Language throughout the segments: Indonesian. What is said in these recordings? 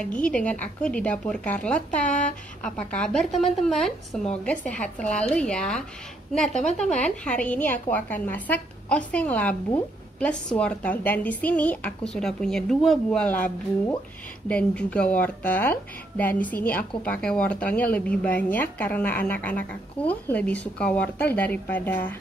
lagi dengan aku di Dapur Carlota Apa kabar teman-teman? Semoga sehat selalu ya Nah teman-teman, hari ini aku akan masak oseng labu plus wortel Dan di sini aku sudah punya dua buah labu dan juga wortel Dan di sini aku pakai wortelnya lebih banyak karena anak-anak aku lebih suka wortel daripada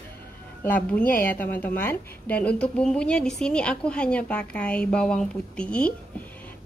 labunya ya teman-teman. Dan untuk bumbunya di sini aku hanya pakai bawang putih,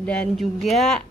dan juga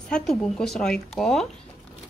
satu bungkus royco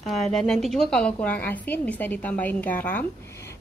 uh, dan nanti juga kalau kurang asin bisa ditambahin garam.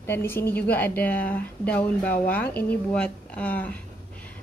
Dan di sini juga ada daun bawang. Ini buat uh,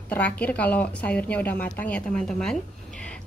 terakhir kalau sayurnya udah matang ya teman-teman.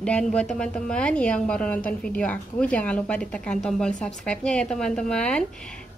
Dan buat teman-teman yang baru nonton video aku jangan lupa ditekan tombol subscribe-nya ya teman-teman.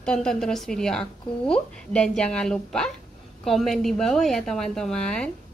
Tonton terus video aku. Dan jangan lupa komen di bawah ya teman-teman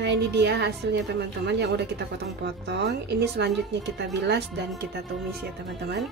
Nah ini dia hasilnya teman-teman yang udah kita potong-potong. Ini selanjutnya kita bilas dan kita tumis ya teman-teman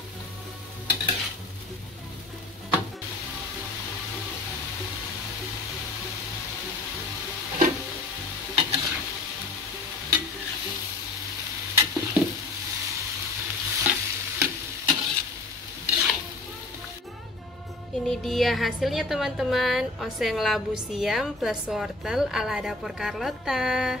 Ini dia hasilnya teman-teman. Oseng labu siam plus wortel ala dapur Carlota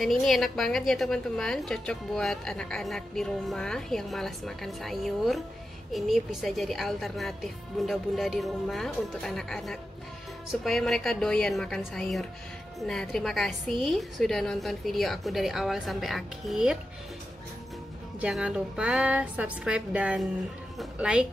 Dan ini enak banget ya teman-teman. Cocok buat anak-anak di rumah yang malas makan sayur. Ini bisa jadi alternatif bunda-bunda di rumah untuk anak-anak Supaya mereka doyan makan sayur. Nah terima kasih sudah nonton video aku dari awal sampai akhir. Jangan lupa subscribe dan like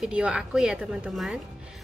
video aku ya teman-teman.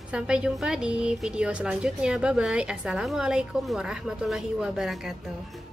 Sampai jumpa di video selanjutnya. Bye bye. Assalamualaikum warahmatullahi wabarakatuh.